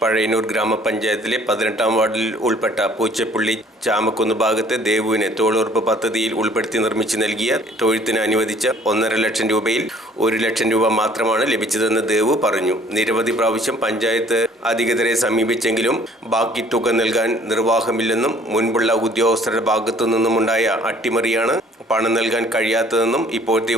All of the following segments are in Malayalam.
പഴയന്നൂർ ഗ്രാമപഞ്ചായത്തിലെ പതിനെട്ടാം വാർഡിൽ ഉൾപ്പെട്ട പൂച്ചപ്പുള്ളി ചാമക്കുന്ന് ഭാഗത്ത് ദേവുവിനെ തൊഴിലുറപ്പ് പദ്ധതിയിൽ ഉൾപ്പെടുത്തി നിർമ്മിച്ചു നൽകിയ തൊഴുത്തിന് അനുവദിച്ച ഒന്നര ലക്ഷം രൂപയിൽ ഒരു ലക്ഷം രൂപ മാത്രമാണ് ലഭിച്ചതെന്ന് ദേവു പറഞ്ഞു. നിരവധി പ്രാവശ്യം പഞ്ചായത്ത് അധികൃതരെ സമീപിച്ചെങ്കിലും ബാക്കി തുക നൽകാൻ നിർവാഹമില്ലെന്നും മുൻപുള്ള ഉദ്യോഗസ്ഥരുടെ ഭാഗത്തു നിന്നുമുണ്ടായ അട്ടിമറിയാണ് പണം നൽകാൻ കഴിയാത്തതെന്നും ഇപ്പോഴത്തെ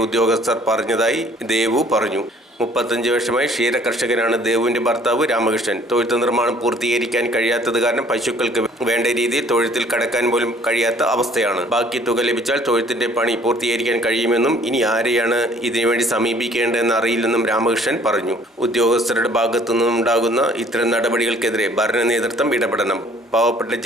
ഉദ്യോഗസ്ഥർ പറഞ്ഞതായി ദേവു പറഞ്ഞു. മുപ്പത്തഞ്ച് വർഷമായി ക്ഷീര കർഷകനാണ് ദേവുവിന്റെ ഭർത്താവ് രാമകൃഷ്ണൻ. തൊഴുത്ത് നിർമ്മാണം പൂർത്തീകരിക്കാൻ കഴിയാത്തത് കാരണം പശുക്കൾക്ക് വേണ്ട രീതിയിൽ തൊഴുത്തിൽ കടക്കാൻ പോലും കഴിയാത്ത അവസ്ഥയാണ്. ബാക്കി തുക ലഭിച്ചാൽ തൊഴുത്തിന്റെ പണി പൂർത്തീകരിക്കാൻ കഴിയുമെന്നും ഇനി ആരെയാണ് ഇതിനുവേണ്ടി സമീപിക്കേണ്ടതെന്ന് അറിയില്ലെന്നും രാമകൃഷ്ണൻ പറഞ്ഞു. ഉദ്യോഗസ്ഥരുടെ ഭാഗത്തു നിന്നുണ്ടാകുന്ന ഇത്തരം നടപടികൾക്കെതിരെ ഭരണ നേതൃത്വം ഇടപെടണം. പാവപ്പെട്ട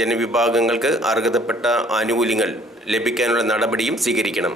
ജനവിഭാഗങ്ങൾക്ക് അർഹതപ്പെട്ട ആനുകൂല്യങ്ങൾ ലഭിക്കാനുള്ള നടപടിയും സ്വീകരിക്കണം.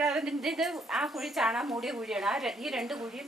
കൂടാതെ ഇതിന്റെ ഇത് ആ കുഴി ചാണാൻ മൂടിയ കുഴിയാണ്. ആ ര- ഈ രണ്ട് കുഴിയും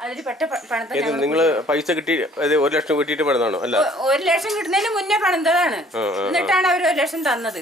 അതിൽ പെട്ട പ- പണിത ഇത് ഞങ്ങൾ നിങ്ങൾ പൈസ കിട്ടി അത് ഒരു ലക്ഷം കിട്ടിയിട്ട് പണിതാണോ അല്ല. ഒ- ഒരു ലക്ഷം കിട്ടുന്നതിന് മുന്നേ പണിതതാണ്. എന്നിട്ടാണ് അവർ ഒരു ലക്ഷം തന്നത്.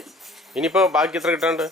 ഇനിയിപ്പോ ബാക്കി എത്ര കിട്ടാണ്ട്?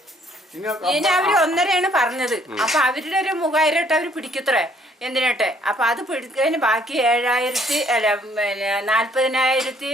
ഇനി അവർ ഒന്നരയാണ് പറഞ്ഞത്. അപ്പൊ അവരുടെ ഒരു മൂവായിരം ഇട്ട് അവർ പിടിക്കത്രേ. എന്തിനട്ടെ? അപ്പൊ അത് പിടിക്കുന്നതിന് ബാക്കി ഏഴായിരത്തി അല്ല പിന്നെ നാല്പതിനായിരത്തി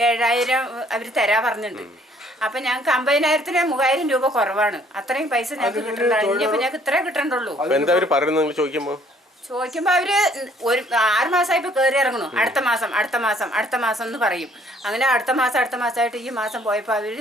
ഏഴായിരം അവർ തരാ പറഞ്ഞിട്ടുണ്ട്. അപ്പൊ ഞങ്ങൾക്ക് അമ്പതിനായിരത്തിന് മൂവായിരം രൂപ കുറവാണ്. അത്രയും പൈസ ഞങ്ങൾക്ക് കിട്ടണ്ട ഇനിയിപ്പോ ഞങ്ങൾക്ക് ഇത്രേ കിട്ടണ്ടുള്ളൂ. എന്താ പറയുന്നത് ചോദിക്കുമ്പോ? ചോദിക്കുമ്പോ അവർ ഒരു ആറ് മാസമായി ഇപ്പൊ കയറി ഇറങ്ങണു. അടുത്ത മാസം അടുത്ത മാസം അടുത്ത മാസം എന്ന് പറയും. അങ്ങനെ അടുത്ത മാസം അടുത്ത മാസമായിട്ട് ഈ മാസം പോയപ്പോൾ അവർ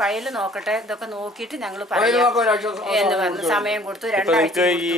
ഫയൽ നോക്കട്ടെ ഇതൊക്കെ നോക്കിയിട്ട് ഞങ്ങൾ പറയാം എന്ന് പറഞ്ഞു. സമയം കൊടുത്തു. രണ്ടാഴ്ച ഈ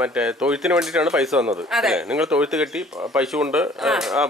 മറ്റേ തൊഴുത്തിന് വേണ്ടിയിട്ടാണ് പൈസ തന്നത് നിങ്ങൾ തൊഴുത്ത് കെട്ടി പൈസ കൊണ്ട്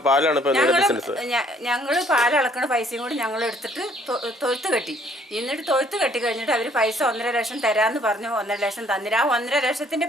പാലാണ് ബിസിനസ് ഞങ്ങൾ ഞങ്ങൾ പാലളക്കണ പൈസയും കൂടി ഞങ്ങൾ എടുത്തിട്ട് തൊഴുത്ത് കെട്ടി. എന്നിട്ട് തൊഴുത്ത് കെട്ടി കഴിഞ്ഞിട്ട് അവർ പൈസ ഒന്നര ലക്ഷം തരാന്ന് പറഞ്ഞു ഒന്നര ലക്ഷം തന്നില്ല ആ ഒന്നര ലക്ഷത്തിന്റെ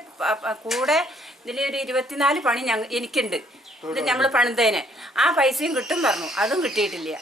കൂടെ ഇതിൽ ഒരു ഇരുപത്തിനാല് പണി ഞങ്ങ എനിക്കുണ്ട്. ഇത് നമ്മൾ പണിതേനെ. ആ പൈസയും കിട്ടും പറഞ്ഞു. അതും കിട്ടിയിട്ടില്ല.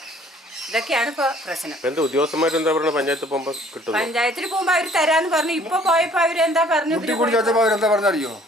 ഇതൊക്കെയാണ് ഇപ്പൊ പ്രശ്നം. എന്താ ഉദ്യോഗസ്ഥന്മാർ എന്താ പഞ്ചായത്ത് പോകുമ്പോ പഞ്ചായത്തിൽ പോകുമ്പോ അവർ തരാന്ന് പറഞ്ഞു. ഇപ്പൊ പോയപ്പോ അവർ എന്താ പറഞ്ഞു? കുട്ടി കൂടി ചോദിച്ചപ്പോൾ അവരെന്താ പറഞ്ഞറിയോ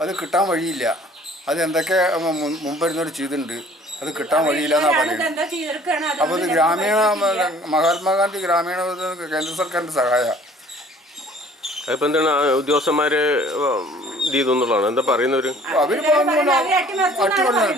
അത് കിട്ടാൻ വഴിയില്ല. അത് എന്തൊക്കെ മുൻ- മുമ്പ് ചെയ്തിട്ടുണ്ട്. അത് കിട്ടാൻ വഴിയില്ല എന്നാ പറയുന്നത് അപ്പോൾ ഇത് ഗ്രാമീണ മഹാത്മാഗാന്ധി ഗ്രാമീണ കേന്ദ്ര സർക്കാരിന്റെ സഹായ. എന്താണ് ഉദ്യോഗസ്ഥന്മാര് ഇത് ചെയ്തെന്നുള്ളതാണ്. എന്താ പറയുന്നവര്?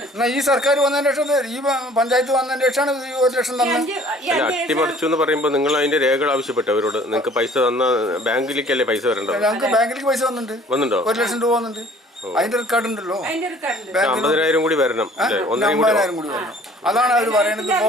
എന്നാ ഈ സർക്കാർ വന്നതിന് ശേഷം ഇത് ഈ പ- പഞ്ചായത്ത് വന്നതിന് ശേഷമാണ് ഇത് ഈ ഒരു ലക്ഷം തന്നെ? അല്ല അട്ടിമറിച്ചു എന്ന് പറയുമ്പോ നിങ്ങൾ അതിന്റെ രേഖകൾ ആവശ്യപ്പെട്ടു അവരോട്. നിങ്ങൾക്ക് പൈസ തന്ന ബാങ്കിലേക്കല്ലേ പൈസ വരേണ്ടത്? ഞങ്ങൾക്ക് ബാങ്കിലേക്ക് പൈസ വന്നിട്ടുണ്ട്. ഒരു ലക്ഷം രൂപ വന്നിട്ടുണ്ട്. അതിന്റെ റെക്കോർഡ് ഉണ്ടല്ലോ. അതിന്റെ ഒരു കണ്ട് ബാങ്കിൽ അമ്പതിനായിരം കൂടി വരണം അല്ലേ? ഒന്നരയും കൂടി അമ്പതിനായിരം കൂടി അതാണ് അവർ പറയണത് ഇപ്പോ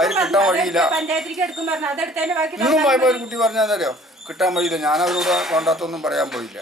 അതിൽ കിട്ടാൻ വഴിയില്ല. പഞ്ചായത്തിലേക്ക് എടുക്കും പറഞ്ഞു അതെടുത്തതിന്റെ ബാക്കി ഇന്നും പോയപ്പോ ഒരു കുട്ടി പറഞ്ഞാലോ കിട്ടാൻ വഴിയില്ല. ഞാൻ അവരോട് വേണ്ടാത്തൊന്നും പറയാൻ പോയില്ല.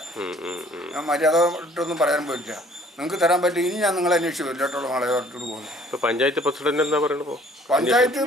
ഞാൻ മര്യാദ ഇട്ടൊന്നും പറയാൻ പോയില്ല. നിങ്ങൾക്ക് തരാൻ പറ്റും ഇനി ഞാൻ നിങ്ങളെ അന്വേഷിച്ചു വരില്ലട്ടോളം ആളെ പറഞ്ഞിട്ട് പോകുന്നു ഇപ്പോൾ പഞ്ചായത്ത് പ്രസിഡന്റ് എന്താ പറയുന്നത് പഞ്ചായത്ത്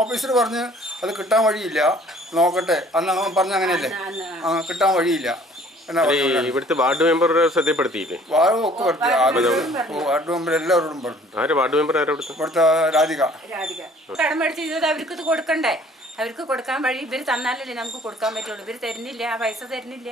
ഓഫീസർ പറഞ്ഞ് അത് കിട്ടാൻ വഴിയില്ല. നോക്കട്ടെ. അന്ന് പറഞ്ഞ അങ്ങനെയല്ലേ? ആ കിട്ടാൻ വഴിയില്ല. എന്നാ ഇവിടുത്തെ വാർഡ് മെമ്പറുടെ ശ്രദ്ധപ്പെടുത്തിയില്ലേ വാർഡ് ഒക്കെ പറഞ്ഞു. വാർഡ് മെമ്പർ എല്ലാവരോടും പറഞ്ഞു. ആര്? വാർഡ് മെമ്പർ ആരാ ഇവിടുത്തെ? രാധിക. രാധിക. കടം മേടിച്ച് ചെയ്തത് അവർക്ക് ഇത് കൊടുക്കണ്ടേ? അവർക്ക് കൊടുക്കാൻ വഴി ഇവർ തന്നാലല്ലേ നമുക്ക് കൊടുക്കാൻ പറ്റുള്ളൂ. ഇവർ തരുന്നില്ല ആ പൈസ തരുന്നില്ല.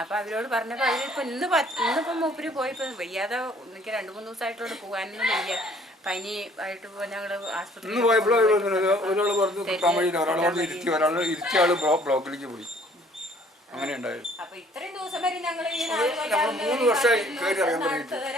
അപ്പോൾ അവരോട് പറഞ്ഞപ്പോ അവരിപ്പോ ഇന്ന് ഇന്നിപ്പം മൂപ്പര് പോയിപ്പോ വയ്യാതെ എനിക്ക് രണ്ട് മൂന്ന് ദിവസമായിട്ടോട് പോകാനൊന്നും വയ്യ. പനി ആയിട്ട് പോ ഞങ്ങൾ ആശുപത്രി ഒരാൾ പറഞ്ഞു. കിട്ടാൻ വഴിയില്ല. ഒരാൾ പറഞ്ഞു ഇരുത്തി ഒരാൾ ഇരുത്തിയ ആൾ ബ്ലോ- ബ്ലോക്കിലേക്ക് പോയി. ഞങ്ങൾ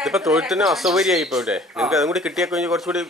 ഇതിപ്പോ തൊഴുത്തിന് അസൗകര്യമായി ഇപ്പൊ നിങ്ങൾക്ക് അതും കൂടി കിട്ടിയാൽ കഴിഞ്ഞ് കുറച്ചുകൂടി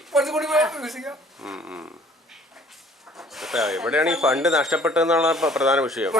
എവിടെയാണ് ഈ ഫണ്ട് നഷ്ടപ്പെട്ടതെന്നാണ് പ്രധാന വിഷയം.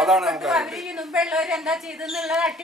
അതാണ്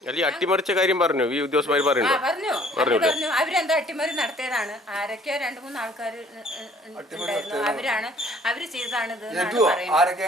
അല്ല അട്ടിമറിച്ച കാര്യം പറഞ്ഞു. ഈ ഉദ്യോഗസ്ഥന്മാർ പറഞ്ഞു. പറഞ്ഞു അവരെന്താ അട്ടിമറി നടത്തിയതാണ്. ആരൊക്കെയോ രണ്ടു മൂന്ന് ആൾക്കാർ അവരാണ് അവർ ചെയ്തതാണ് ഇത് ആരൊക്കെ